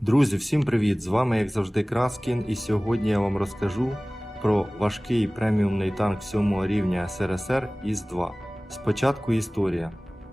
Друзі, всім привіт! З вами, як завжди, Краскін, і сьогодні я вам розкажу про важкий преміумний танк 7 рівня СРСР ІС-2. Спочатку історія.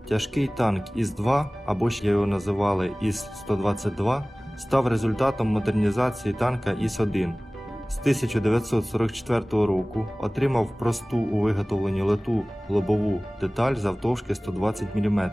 Тяжкий танк ІС-2, або ще його називали ІС-122, став результатом модернізації танка ІС-1. З 1944 року отримав просту у виготовленні лету лобову деталь завтовшки 120 мм.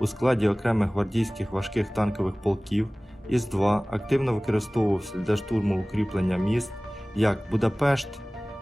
У складі окремих гвардійських важких танкових полків ІС-2 активно використовувався для штурму укріплення міст як Будапешт,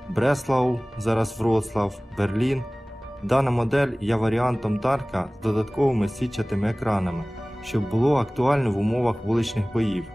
Бреслау, зараз Вроцлав, Берлін. Дана модель є варіантом танка з додатковими сітчатими екранами, що було актуально в умовах вуличних боїв.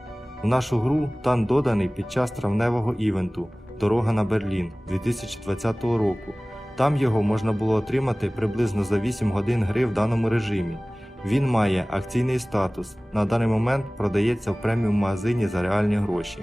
У нашу гру танк доданий під час травневого івенту Дорога на Берлін 2020 року. Там його можна було отримати приблизно за 8 годин гри в даному режимі. Він має акційний статус. На даний момент продається в преміум магазині за реальні гроші.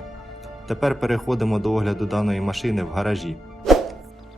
Тепер переходимо до огляду даної машини в гаражі.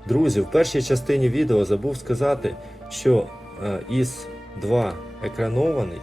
Друзі, в першій частині відео забув сказати, що е, ІС-2 екранований,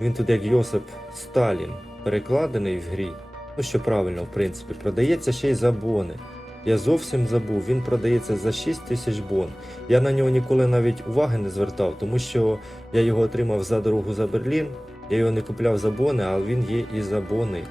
він тут як Йосип Сталін перекладений в грі. Ну що правильно, в принципі, продається ще й за бони. Я зовсім забув, він продається за 6 тисяч бон. Я на нього ніколи навіть уваги не звертав, тому що я його отримав за дорогу за Берлін. Я його не купляв за бони, а він є і за бони.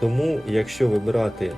Тому, якщо вибирати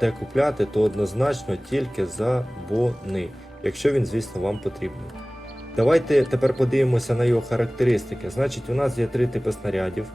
де купляти, то однозначно тільки за бони, якщо він, звісно, вам потрібен. Давайте тепер подивимося на його характеристики. Значить, у нас є три типи снарядів.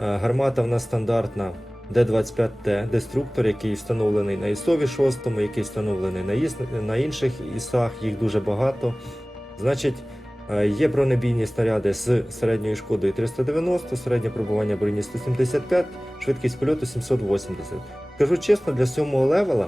Е, Гармата в нас стандартна Д-25Т, деструктор, який встановлений на ІСові 6, який встановлений на, іс- на інших ІСах, їх дуже багато. Значить, е, є бронебійні снаряди з середньою шкодою 390, середнє пробування броні 175, швидкість польоту 780. Скажу чесно, для 7 левела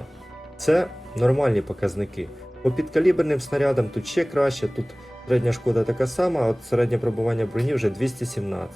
це нормальні показники. По підкаліберним снарядам тут ще краще, тут середня шкода така сама, а от середнє пробування броні вже 217.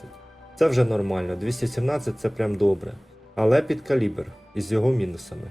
Це вже нормально, 217 це прям добре. Але під калібр із його мінусами.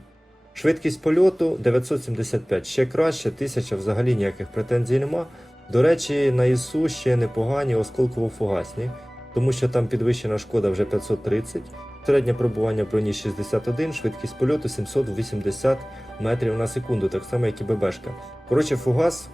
Швидкість польоту 975 ще краще, 1000 взагалі ніяких претензій нема. До речі, на ІСУ ще непогані осколково-фугасні, тому що там підвищена шкода вже 530, середнє пробування броні 61, швидкість польоту 780 метрів на секунду, так само як і ББшка. Коротше, фугас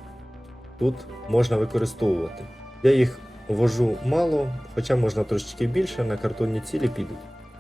тут можна використовувати. Я їх вожу мало, хоча можна трошечки більше, на картонні цілі підуть.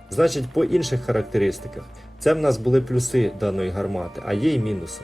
Значить, по інших характеристиках, це в нас були плюси даної гармати, а є і мінуси.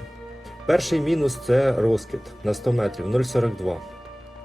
Перший мінус це розкид на 100 метрів 0,42.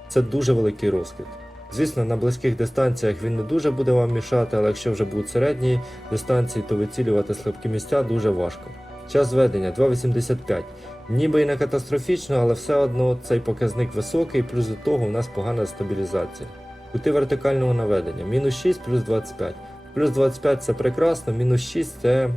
Це дуже великий розкид. Звісно, на близьких дистанціях він не дуже буде вам мішати, але якщо вже будуть середні дистанції, то вицілювати слабкі місця дуже важко. Час зведення 2,85. Ніби і не катастрофічно, але все одно цей показник високий, плюс до того у нас погана стабілізація. Кути вертикального наведення мінус 6 плюс 25. Плюс 25 це прекрасно, мінус 6 це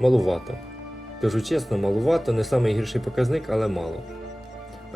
малувато. Кажу чесно, малувато, не найгірший показник, але мало.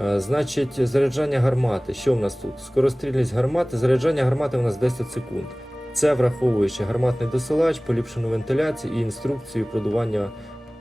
Е, Значить, заряджання гармати. Що в нас тут? Скорострільність гармати, заряджання гармати у нас 10 секунд. Це враховуючи гарматний досилач, поліпшену вентиляцію і інструкцію продування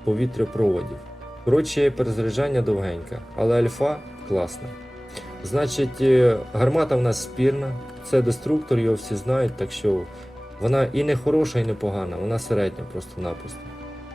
повітряпроводів. Коротше, перезаряджання довгеньке, але альфа класна. Значить, е, гармата в нас спірна, це деструктор, його всі знають, так що вона і не хороша, і не погана, вона середня просто-напросто.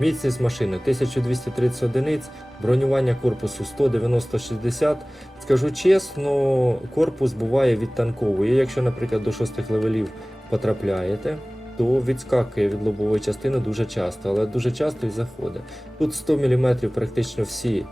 Міцність машини 1230 одиниць, бронювання корпусу 190-60. Скажу чесно, корпус буває відтанковує. Якщо, наприклад, до 6 левелів потрапляєте, то відскакує від лобової частини дуже часто, але дуже часто і заходить. Тут 100 мм практично всі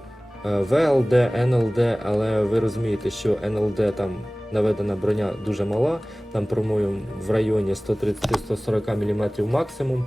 ВЛД, НЛД, але ви розумієте, що НЛД там наведена броня дуже мала, там, по-моєму, в районі 130-140 мм максимум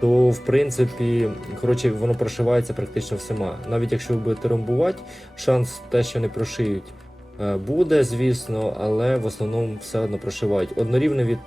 то в принципі, коротше, воно прошивається практично всіма. Навіть якщо ви будете ромбувати, шанс те, що не прошиють, е, буде, звісно, але в основному все одно прошивають. Однорівневі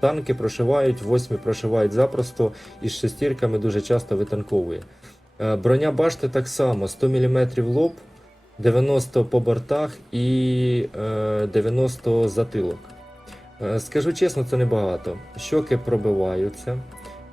танки прошивають, восьмі прошивають запросто, і з шестірками дуже часто витанковує. Е, Броня башти так само: 100 мм лоб, 90 по бортах і е, 90 затилок. Е, Скажу чесно, це небагато. Щоки пробиваються.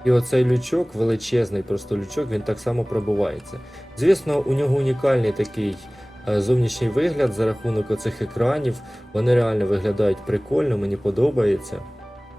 І оцей лючок, величезний просто лючок, він так само пробивається. Звісно, у нього унікальний такий е, зовнішній вигляд за рахунок оцих екранів. Вони реально виглядають прикольно, мені подобається.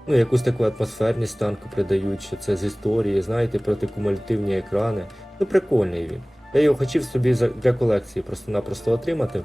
Ну, якусь таку атмосферність танку придають, що це з історії, знаєте, протикумулятивні екрани. Ну, прикольний він. Я його хотів собі для колекції просто-напросто отримати.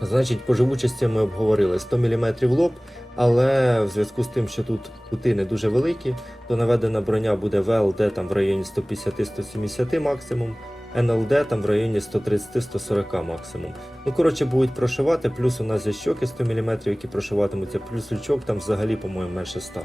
Значить, по живучості ми обговорили 100 мм лоб, але в зв'язку з тим, що тут кути не дуже великі, то наведена броня буде ВЛД там в районі 150-170 максимум, НЛД там в районі 130-140 максимум. Ну, коротше, будуть прошивати, плюс у нас є щоки 100 мм, які прошиватимуться, плюс лючок там взагалі, по-моєму, менше 100.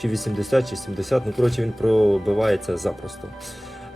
Чи 80, чи 70, ну коротше він пробивається запросто.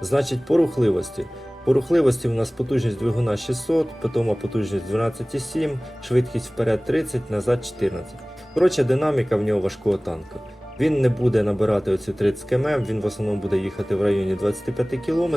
Значить, по рухливості. По рухливості у нас потужність двигуна 600, потім потужність 12,7, швидкість вперед 30, назад 14. Коротше, динаміка в нього важкого танка. Він не буде набирати оці 30 км, він в основному буде їхати в районі 25 км.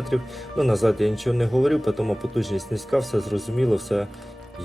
Ну, назад я нічого не говорю, потім потужність низька, все зрозуміло, все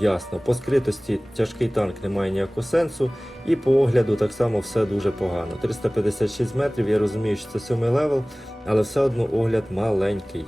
ясно. По скритості тяжкий танк не має ніякого сенсу. І по огляду так само все дуже погано. 356 метрів, я розумію, що це сьомий левел, але все одно огляд маленький.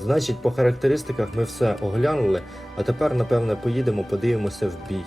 Значить, по характеристиках ми все оглянули, а тепер, напевне, поїдемо, подивимося в бій,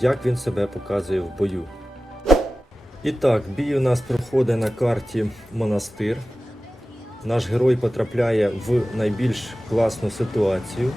як він себе показує в бою. І так, бій у нас проходить на карті Монастир. Наш герой потрапляє в найбільш класну ситуацію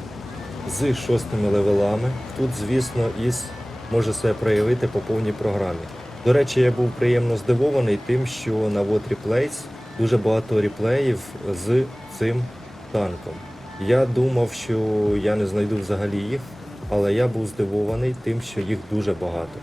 з шостими левелами. Тут, звісно, із може себе проявити по повній програмі. До речі, я був приємно здивований тим, що на Вот Replays дуже багато реплеїв з цим танком. Я думав, що я не знайду взагалі їх, але я був здивований тим, що їх дуже багато.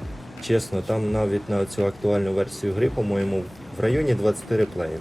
Чесно, там навіть на цю актуальну версію гри, по-моєму, в районі 20 реплеїв.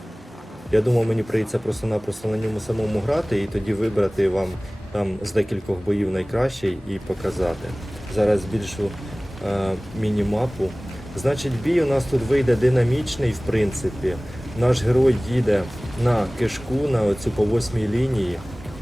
Я думав, мені прийдеться просто-напросто на ньому самому грати і тоді вибрати вам там з декількох боїв найкращий і показати. Зараз збільшу е, міні-мапу. Значить, бій у нас тут вийде динамічний, в принципі. Наш герой їде на кишку, на оцю по восьмій лінії.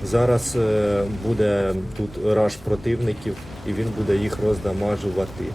Зараз е, буде тут раш противників і він буде їх роздамажувати.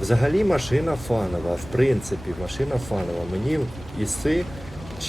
Взагалі машина фанова, в принципі, машина фанова. Мені іси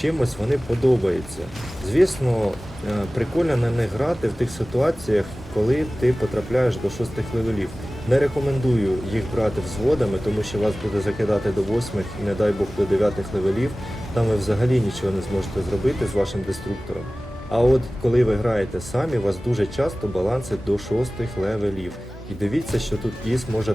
чимось вони подобаються. Звісно, е, прикольно на них грати в тих ситуаціях, коли ти потрапляєш до шостих левелів. Не рекомендую їх брати взводами, тому що вас буде закидати до восьмих і не дай Бог до дев'ятих левелів. Там ви взагалі нічого не зможете зробити з вашим деструктором. А от коли ви граєте самі, вас дуже часто балансить до шостих левелів. І дивіться, що тут ІС може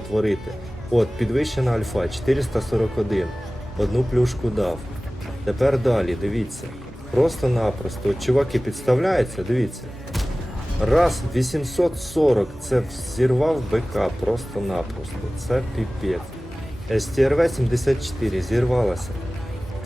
творити. От, підвищена альфа 441. Одну плюшку дав. Тепер далі, дивіться. Просто-напросто. Чуваки підставляються, дивіться. Раз 840, це зірвав БК просто-напросто. Це піпець. СТРВ 74 зірвалася.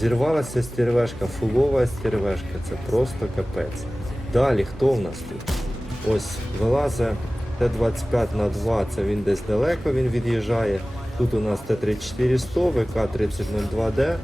Зірвалася стервешка, фулова стервешка, це просто капець. Далі, хто в нас тут? Ось вилазить Т-25 на 2, це він десь далеко він від'їжджає. Тут у нас Т-34-100, ВК-3002Д,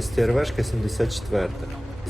СТРВшка 74.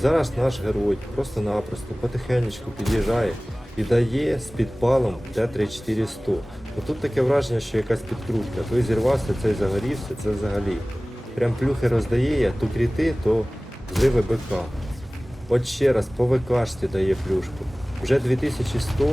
Зараз наш герой просто-напросто потихенечку під'їжджає і дає з підпалом Т-34-100. Отут таке враження, що якась підкрутка. Той зірвався, цей загорівся, це взагалі. Прям плюхи роздає, то кріти, то зриви БК. От ще раз по ВКшці дає плюшку. Вже 2100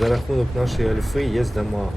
за рахунок нашої альфи є з дамагу.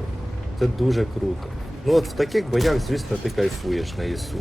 Це дуже круто. Ну от в таких боях, звісно, ти кайфуєш на ІСУ.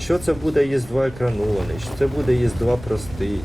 Що це буде ЄС-2 екранований, що це буде ЄС-2 простий,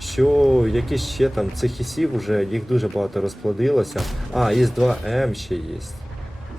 що якісь ще там цих ісів вже їх дуже багато розплодилося. А, ЄС-2М ще є.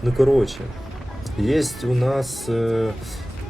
Ну коротше, є у нас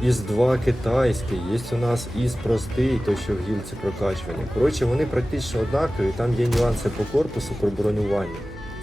е, ІС-2 китайський, є у нас ІС простий, той, що в гільці прокачування. Коротше, вони практично однакові, там є нюанси по корпусу, про бронювання.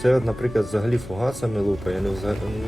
Це, наприклад, взагалі фугасами лупа, я не,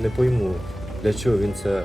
не пойму, для чого він це е,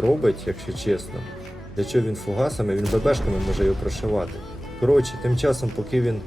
робить, якщо чесно. Для чого він фугасами, він ББшками може його прошивати. Коротше, тим часом, поки він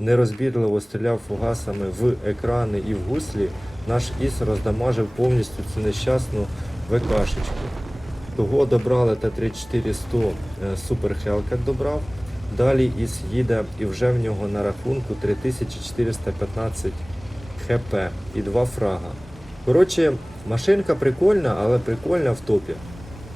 нерозбірливо стріляв фугасами в екрани і в гуслі, наш ІС роздамажив повністю цю нещасну ВКшечку. Того добрали Т-34-100 е, Супер Hellcat добрав. Далі ІС їде і вже в нього на рахунку 3415 хп і два фрага. Коротше, машинка прикольна, але прикольна в топі.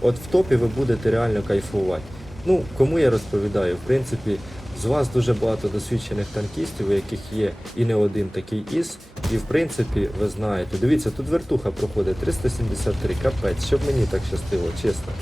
От в топі ви будете реально кайфувати. Ну, кому я розповідаю, в принципі, з вас дуже багато досвідчених танкістів, у яких є і не один такий ІС. І в принципі, ви знаєте, дивіться, тут вертуха проходить 373, капець, щоб мені так щастило, чесно.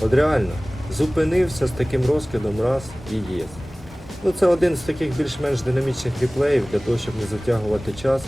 От реально, Зупинився з таким розкидом раз і є. Ну, це один з таких більш-менш динамічних реплеїв для того, щоб не затягувати час.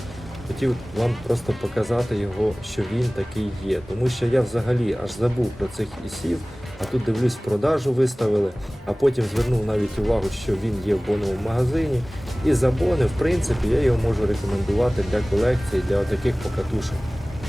Хотів вам просто показати його, що він такий є. Тому що я взагалі аж забув про цих ісів, а тут дивлюсь, продажу виставили, а потім звернув навіть увагу, що він є в боновому магазині. І за бони, в принципі, я його можу рекомендувати для колекції, для таких покатушок.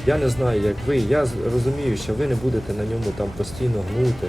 Я не знаю, як ви. Я розумію, що ви не будете на ньому там постійно гнути.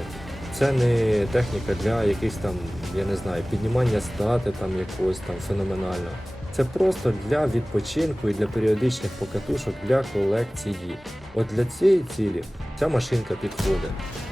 Це не техніка для якихось там, я не знаю, піднімання стати там якогось там феноменального. Це просто для відпочинку і для періодичних покатушок для колекції. От для цієї цілі ця машинка підходить.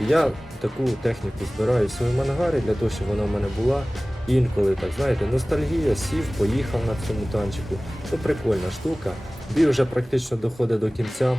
Я таку техніку збираю в своєму ангарі для того, щоб вона в мене була. Інколи так, знаєте, ностальгія, сів, поїхав на цьому танчику. Ну, прикольна штука. Бій вже практично доходить до кінця.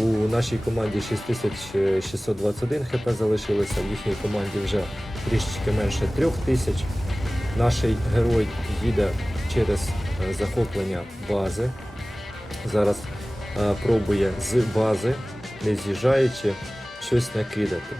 У нашій команді 6621 хп залишилося, в їхній команді вже трішечки менше 3000. Наш герой їде через е, захоплення бази. Зараз е, пробує з бази, не з'їжджаючи, щось накидати.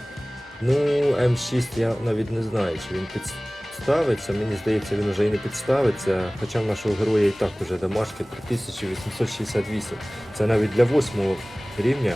Ну, М6 я навіть не знаю, чи він підставиться. Мені здається, він вже і не підставиться. Хоча в нашого героя і так уже дамажки 3868. Це навіть для 8 рівня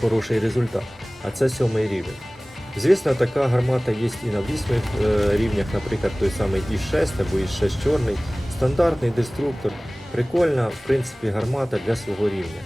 хороший результат. А це 7 рівень. Звісно, така гармата є і на 8 е, рівнях, наприклад, той самий І6 або І6 чорний, стандартний деструктор. Прикольна, в принципі, гармата для свого рівня.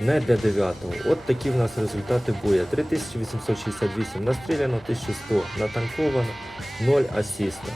Не для 9. От такі в нас результати бою. 3868 настріляно, 1100 натанковано, 0 асіста.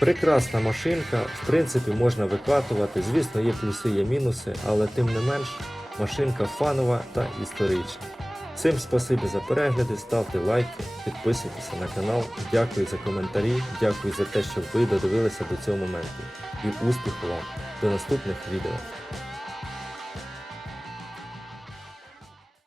Прекрасна машинка, в принципі, можна викатувати. Звісно, є плюси, є мінуси, але тим не менш машинка фанова та історична. Всім спасибі за перегляди, ставте лайки, підписуйтеся на канал. Дякую за коментарі, дякую за те, що ви додивилися до цього моменту. І успіху вам до наступних відео.